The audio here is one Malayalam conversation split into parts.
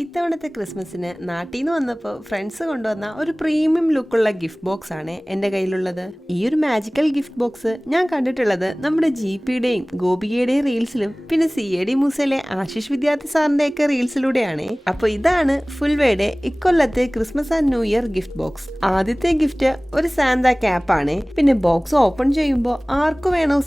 ഇത്തവണത്തെ ക്രിസ്മസിന് നാട്ടിൽ നിന്ന് വന്നപ്പോൾ ഫ്രണ്ട്സ് കൊണ്ടുവന്ന ഒരു പ്രീമിയം ലുക്കുള്ള ഗിഫ്റ്റ് ബോക്സ് ആണ് എന്റെ കയ്യിലുള്ളത്. ഈ ഒരു മാജിക്കൽ ഗിഫ്റ്റ് ബോക്സ് ഞാൻ കണ്ടിട്ടുള്ളത് നമ്മുടെ ജി പിയുടെയും ഗോപികയുടെയും റീൽസിലും പിന്നെ സി എ ഡി മൂസയിലെ ആശിഷ് വിദ്യാർത്ഥി സാറിന്റെ ഒക്കെ റീൽസിലൂടെയാണ് അപ്പോൾ ഇതാണ് ഫുൾവേയുടെ ഇക്കൊല്ലത്തെ Christmas and new year gift box ആദ്യത്തെ ഗിഫ്റ്റ് ഒരു സാന്ത ആണ്. പിന്നെ ബോക്സ് ഓപ്പൺ ചെയ്യുമ്പോൾ ആർക്കു വേണോ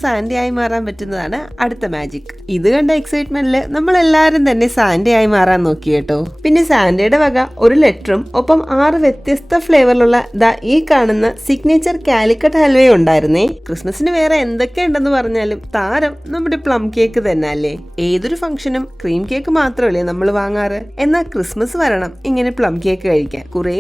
സാൻഡയായി മാറാൻ പറ്റുന്നതാണ് അടുത്ത മാജിക് ഇത് കണ്ട എക്സൈറ്റ്മെന്റിൽ നമ്മൾ എല്ലാവരും തന്നെ സാൻഡയായി മാറാൻ നോക്കി കേട്ടോ. പിന്നെ സാന്റയുടെ വക ഒരു ലെറ്ററും ഒപ്പം ആറ് വ്യത്യസ്ത ഫ്ലേവറിലുള്ള ദാ ഈ കാണുന്ന സിഗ്നേച്ചർ കാലിക്കട്ട് ഹൽവയും ഉണ്ടായിരുന്നേ. ക്രിസ്മസിന് വേറെ എന്തൊക്കെ ഉണ്ടെന്ന് പറഞ്ഞാലും താരം നമ്മുടെ പ്ലം കേക്ക് തന്നെ അല്ലേ ഏതൊരു ഫംഗ്ഷനും ക്രീം കേക്ക് മാത്രമല്ലേ നമ്മൾ വാങ്ങാറ്. എന്നാൽ ക്രിസ്മസ് വരണം ഇങ്ങനെ പ്ലം കേക്ക് കഴിക്കാൻ. കുറെ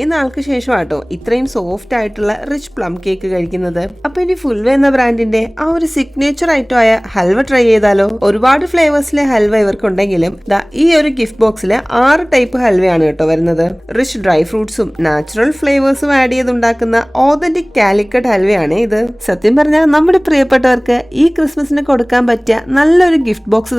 നാൾക്ക് ശേഷമാട്ടോ ഇത്രയും സോഫ്റ്റ് ആയിട്ടുള്ള റിച്ച് പ്ലം കേക്ക് കഴിക്കുന്നത്. അപ്പൊ ഇനി ഫുൾവേ എന്ന ബ്രാൻഡിന്റെ ആ ഒരു സിഗ്നേച്ചർ ഐറ്റം ആയ ഹൽവ ട്രൈ ചെയ്താലോ? ഒരുപാട് ഫ്ലേവേഴ്സിലെ ഹൽവ ഇവർക്കുണ്ടെങ്കിലും ഈ ഒരു ഗിഫ്റ്റ് ബോക്സിലെ ആറ് ടൈപ്പ് ഹൽവയാണ് കേട്ടോ വരുന്നത്. റിച്ച് ഡ്രൈ ഫ്രൂട്ട്സും നാച്ചുറൽ ഫ്ലേവേഴ്സും ആഡ് ചെയ്ത് ഉണ്ടാക്കുന്ന ഓതന്റിക് കാലിക്കറ്റ് ഹൽവയാണ് ഇത്. സത്യം പറഞ്ഞാൽ നമ്മുടെ പ്രിയപ്പെട്ടവർക്ക് ഈ ക്രിസ്മസിന് കൊടുക്കാൻ പറ്റിയ നല്ലൊരു ഗിഫ്റ്റ് ബോക്സ്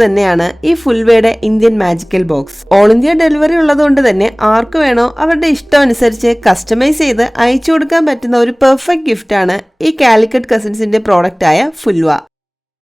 തന്നെയാണ് ഈ ഫുൾവേയുടെ Indian magical box all India delivery ഉള്ളതുകൊണ്ട് തന്നെ ആർക്ക് വേണോ അവരുടെ ഇഷ്ടം അനുസരിച്ച് കസ്റ്റമൈസ് ചെയ്ത് അയച്ചു കൊടുക്കാൻ പറ്റുന്ന ഒരു പെർഫെക്റ്റ് ഗിഫ്റ്റ് ആണ് ഈ കാലിക്കറ്റ് കസിൻസിന്റെ പ്രോഡക്റ്റ് ആയ ഫുൽവ.